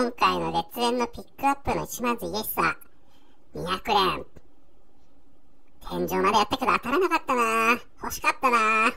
今回の列伝のピックアップの島津イエスさ200連。天井までやったけど当たらなかったな欲しかったなやっ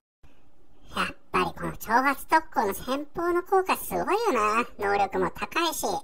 ぱりこの挑発特攻の先方の効果すごいよな能力も高いし。やっ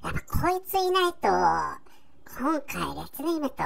ぱこいついないと、今回列伝イベント、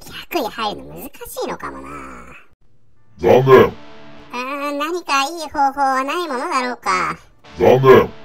100位入るの難しいのかもな残念あー何かいい方法はないものだろうか。残念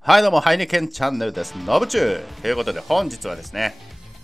はいどうもハイネケンチャンネルです。ノブチューということで本日はですね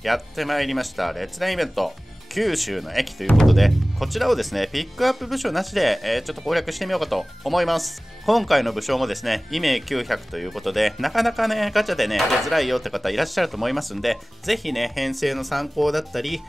やってまいりました列伝イベント九州の駅ということでこちらをですねピックアップ部署なしで、えーちょっと攻略してみようかと思います。今回の武将もですねイメ900ということでなかなかねガチャでね出づらいよって方いらっしゃると思いますんでぜひね編成の参考だったり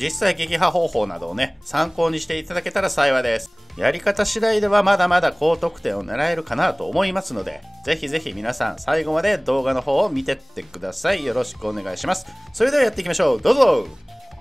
実際撃破方法などをね参考にしていただけたら幸いです。やり方次第ではまだまだ高得点を狙えるかなと思いますのでぜひぜひ皆さん最後まで動画の方を見てってください。よろしくお願いします。それではやっていきましょう。どうぞ。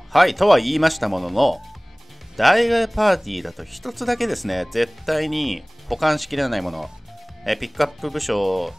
はいとは言いましたものの大外パーティーだと一つだけですね。絶対に保管しきれないもの。えピックアップ武将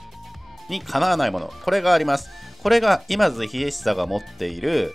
にかなわないもの。これがあります。これが今津秀久が持っている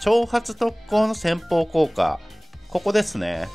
挑発特攻の先方効果。ここですね。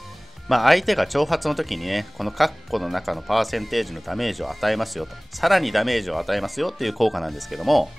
まあ相手が挑発の時にねこのカッコの中のパーセンテージのダメージを与えますよと。さらにダメージを与えますよっていう効果なんですけども。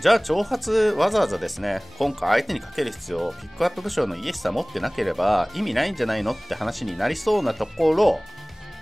じゃあ挑発わざわざですね今回相手にかける必要ピックアップ武将のイエスさ持ってなければ意味ないんじゃないのって話になりそうなところ。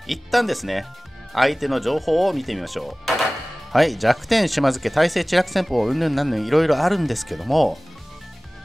一旦ですね相手の情報を見てみましょう。はい弱点島付け耐性知略戦法うんぬんなんぬんいろいろあるんですけども。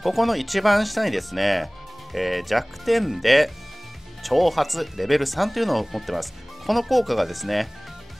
ここの一番下にですね、えー弱点で挑発レベル3というのを持ってます。この効果がですね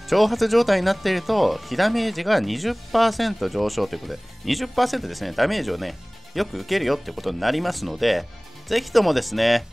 挑発状態になっていると被ダメージが20%上昇ということで20%ですねダメージをねよく受けるよってことになりますのでぜひともですね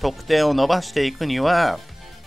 得点を伸ばしていくには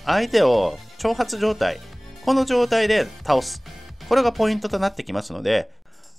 相手を挑発状態この状態で倒す。これがポイントとなってきますので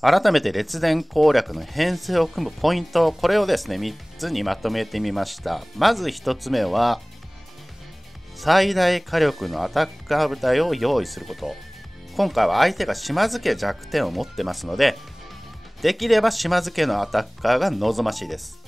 改めて列伝攻略の編成を組むポイントこれをですね3つにまとめてみました。まず1つ目は最大火力のアタッカー部隊を用意すること。今回は相手が島津家弱点を持ってますのでできれば島津家のアタッカーが望ましいです。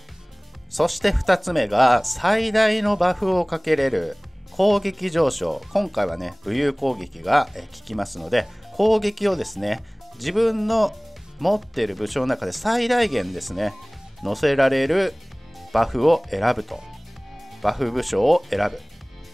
そして2つ目が最大のバフをかけれる攻撃上昇。今回はね武勇攻撃が効きますので攻撃をですね自分の持っている武将の中で最大限ですね乗せられるバフを選ぶと。バフ武将を選ぶ。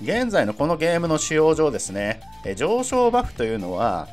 現在のこのゲームの使用上ですね上昇バフというのは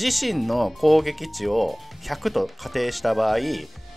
自身の攻撃値を100と仮定した場合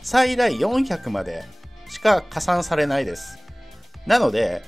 最大400までしか加算されないです。なので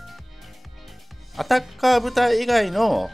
アタッカー部隊以外の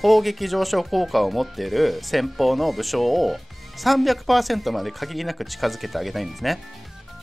攻撃上昇効果を持っている先方の武将を300%まで限りなく近づけてあげたいんですね。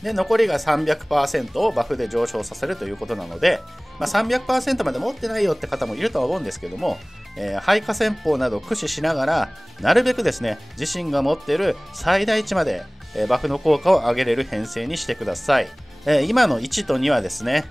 で残りが300%をバフで上昇させるということなので、まあ、300%まで持ってないよって方もいるとは思うんですけども、えー配下戦法などを駆使しながらなるべくですね自身が持っている最大値まで、えーバフの効果を上げれる編成にしてください、えー今の1と2はですね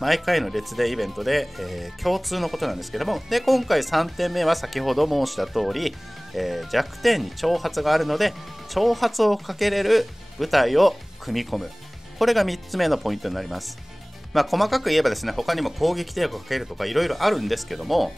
毎回の列伝イベントで、えー共通のことなんですけどもで今回3点目は先ほど申した通り、えー弱点に挑発があるので挑発をかけれる部隊を組み込む。これが3つ目のポイントになります。まあ細かく言えばですね他にも攻撃抵抗をかけるとかいろいろあるんですけども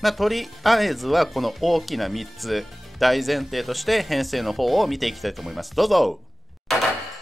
まあとりあえずはこの大きな3つ大前提として編成の方を見ていきたいと思います。どうぞ。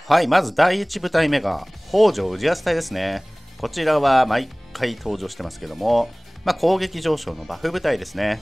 はいまず第1部隊目が北条氏康隊ですね。こちらは毎回登場してますけども、まあ、攻撃上昇のバフ部隊ですね。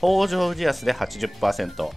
北条氏康で80%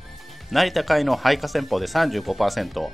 成田海の配下戦法で35%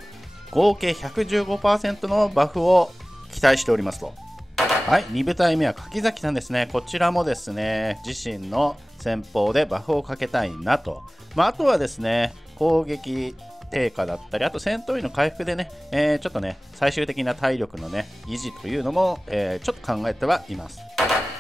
合計115%のバフを期待しておりますと。はい2部隊目は柿崎さんですね。こちらもですね自身の戦法でバフをかけたいなと、まあ、あとはですね攻撃低下だったりあと戦闘員の回復でね、えーちょっとね最終的な体力のね維持というのも、えーちょっと考えてはいます。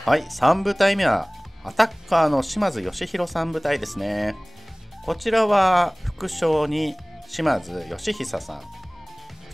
はい3部隊目はアタッカーの島津義弘さん部隊ですねこちらは副将に島津義久さん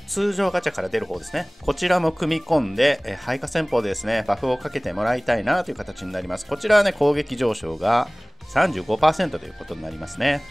通常ガチャから出る方ですね。こちらも組み込んで、え配下戦法でですね、バフをかけてもらいたいなという形になります。こちらはね、攻撃上昇が35%ということになりますね。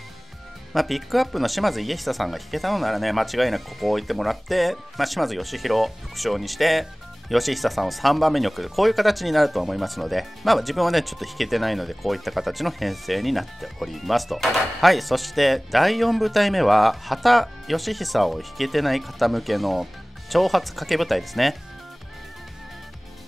まあ、ピックアップの島津家久さんが引けたのならね、間違いなくここを置いてもらって、まあ、島津義弘副将にして、吉久さんを3番目に送る、こういう形になると思いますので、まあ自分はね、ちょっと引けてないので、こういった形の編成になっておりますと。はい、そして第4部隊目は、畑義久を引けてない方向けの挑発掛け部隊ですね。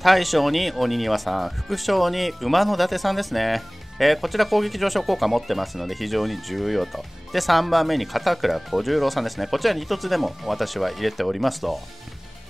大将に鬼庭さん、副将に馬の伊達さんですね。えー、こちら攻撃上昇効果持ってますので非常に重要と。で、3番目に片倉小十郎さんですね。こちらに1つでも私は入れておりますと。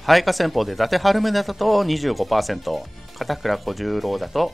配下戦法で伊達春宗だと25%、片倉小十郎だと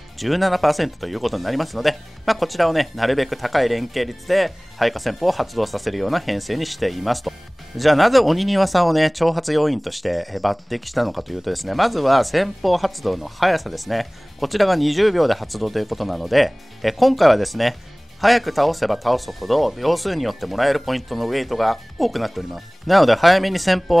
17%ということになりますので、まあ、こちらをね、なるべく高い連携率で配下戦法を発動させるような編成にしていますと。じゃあなぜ鬼庭さんをね、挑発要員として抜擢したのかというとですね、まずは先方発動の速さですね。こちらが20秒で発動ということなので、え今回はですね、早く倒せば倒すほど秒数によってもらえるポイントのウェイトが多くなっております。なので早めに先方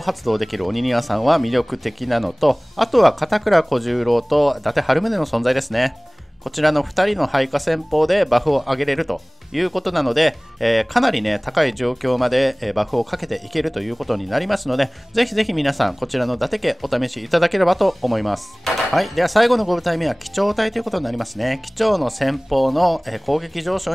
発動できる鬼庭さんは魅力的なのとあとは片倉小十郎と伊達春宗の存在ですね。こちらの2人の配下戦法でバフを上げれるということなので、えー、かなりね、高い状況まで、えバフをかけていけるということになりますので、ぜひぜひ皆さん、こちらの伊達家お試しいただければと思います。はい、では最後の5部隊目は機長隊ということになりますね。機長の先方の、え攻撃上昇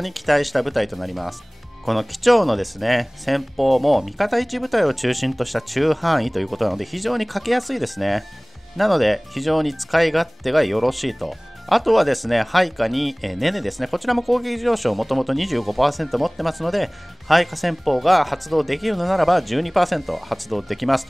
に期待した部隊となります。この機長のですね、先方も味方1部隊を中心とした中範囲ということなので、非常にかけやすいですね。なので、非常に使い勝手がよろしいとあとはですね、配下に、えー、ネネですね。こちらも攻撃上昇もともと25%持ってますので、配下戦法が発動できるのならば12%発動できます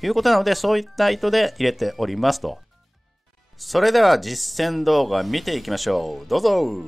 ということなので、そういった意図で入れておりますと。それでは実践動画見ていきましょう。どうぞ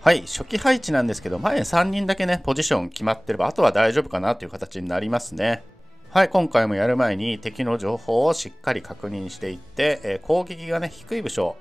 はい、初期配置なんですけど、前3人だけね、ポジション決まってれば、あとは大丈夫かなという形になりますね。はい、今回もやる前に敵の情報をしっかり確認していって、えー、攻撃がね、低い武将、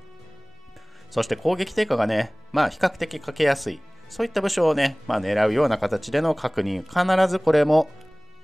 そして攻撃低下がね、まあ比較的かけやすい。そういった武将をね、まあ狙うような形での確認。必ずこれも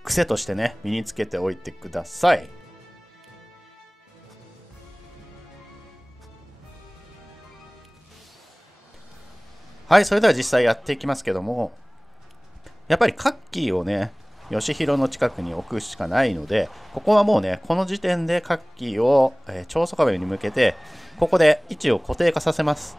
癖としてね、身につけておいてください。はい、それでは実際やっていきますけども、やっぱりカッキーをね、吉弘の近くに置くしかないので、ここはもうね、この時点でカッキーを、えー、長宗我部に向けて、ここで位置を固定化させます。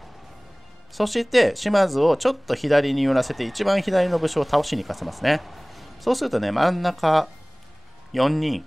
そして、島津をちょっと左に寄らせて、一番左の武将を倒しに行かせますね。そうするとね、真ん中4人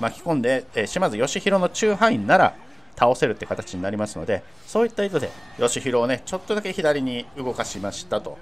巻き込んで、えー、島津義弘の中範囲なら倒せるって形になりますので、そういった意図で義弘をね、ちょっとだけ左に動かしましたと。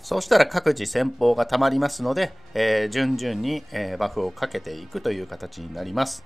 そうしたら各自戦法がたまりますので、えー、順々に、えー、バフをかけていくという形になります。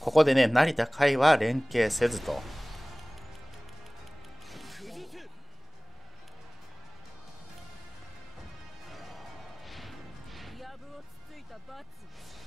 ここでね、成田海は連携せずと。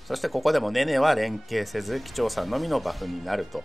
そしてここでもネネは連携せず、機長さんのみのバフになると。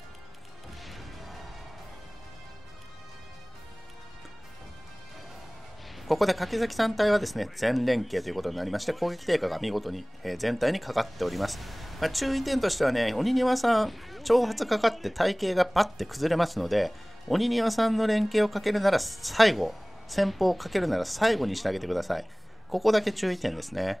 ここで柿崎3体はですね全連携ということになりまして攻撃低下が見事に、え全体にかかっております、まあ、注意点としてはね鬼庭さん挑発かかって体型がパッて崩れますので鬼庭さんの連携をかけるなら最後先方をかけるなら最後にしてあげてください。ここだけ注意点ですね。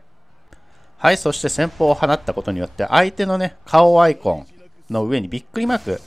はいそして先方を放ったことによって相手のね顔アイコンの上にびっくりマーク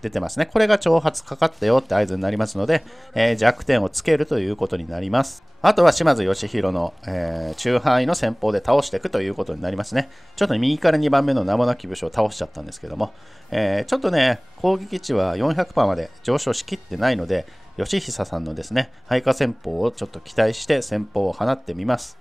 出てますね。これが挑発かかったよって合図になりますので、えー、弱点をつけるということになります。あとは島津義弘の、えー、中範囲の戦法で倒していくということになりますね。ちょっと右から2番目の名もなき武将を倒しちゃったんですけども、えー、ちょっとね、攻撃値は400%まで上昇しきってないので、義久さんのですね、配下戦法をちょっと期待して戦法を放ってみます。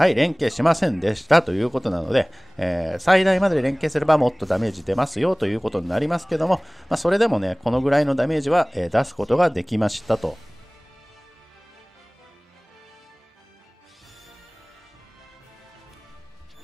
はい、連携しませんでしたということなので、えー、最大まで連携すればもっとダメージ出ますよということになりますけども、まあ、それでもね、このぐらいのダメージは、えー、出すことができましたと。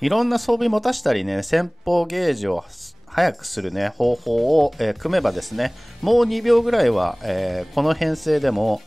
いろんな装備持たしたりね、先方ゲージを早くするね、方法を、えー、組めばですね、もう2秒ぐらいは、えー、この編成でも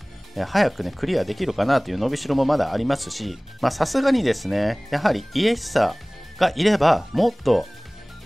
早くねクリアできるかなという伸びしろもまだありますしまさすがにですねやはりイエスサがいればもっと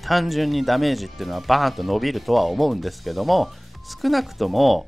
単純にダメージっていうのはバーンと伸びるとは思うんですけども少なくとも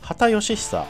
畑義久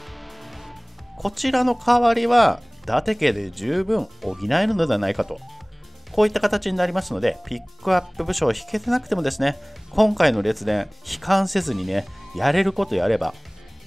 こちらの代わりは伊達家で十分補えるのではないかとこういった形になりますのでピックアップ部署を引けてなくてもですね今回の列伝悲観せずにねやれることやれば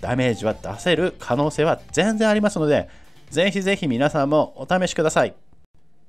ダメージは出せる可能性は全然ありますのでぜひぜひ皆さんもお試しください。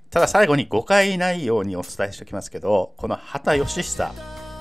ただ最後に誤解ないようにお伝えしておきますけどこの畑義久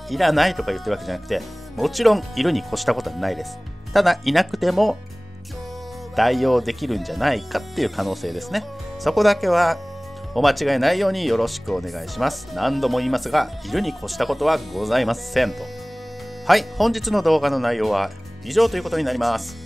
いらないとか言ってるわけじゃなくてもちろんいるに越したことはないです。ただいなくても代用できるんじゃないかっていう可能性ですね。そこだけはお間違いないようによろしくお願いします。何度も言いますがいるに越したことはございませんと。はい本日の動画の内容は以上ということになります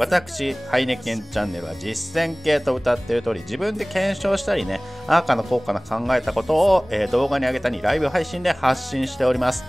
私、ハイネケンチャンネルは実践系と歌っている通り、自分で検証したりね、アーカの効果の考えたことを、えー、動画に上げたり、ライブ配信で発信しております。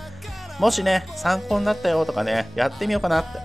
もしね、参考になったよとかね、やってみようかなって、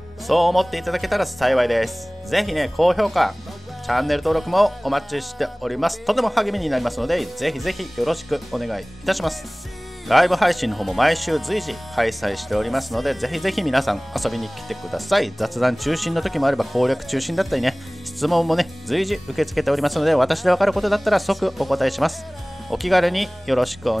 そう思っていただけたら幸いです。ぜひね、高評価、チャンネル登録もお待ちしております。とても励みになりますので、ぜひぜひよろしくお願いいたします。ライブ配信の方も毎週随時開催しておりますので、ぜひぜひ皆さん遊びに来てください。雑談中心の時もあれば攻略中心だったりね、質問もね、随時受け付けておりますので、私でわかることだったら即お答えします。お気軽によろしくお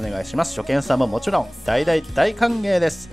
願いします。初見さんももちろん大大大歓迎です。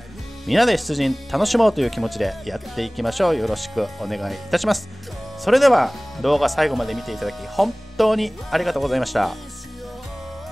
みんなで出陣楽しもうという気持ちでやっていきましょう。よろしくお願いいたします。それでは動画最後まで見ていただき本当にありがとうございました。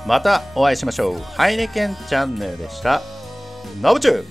またお会いしましょう。ハイネケンチャンネルでした。ノブチュー。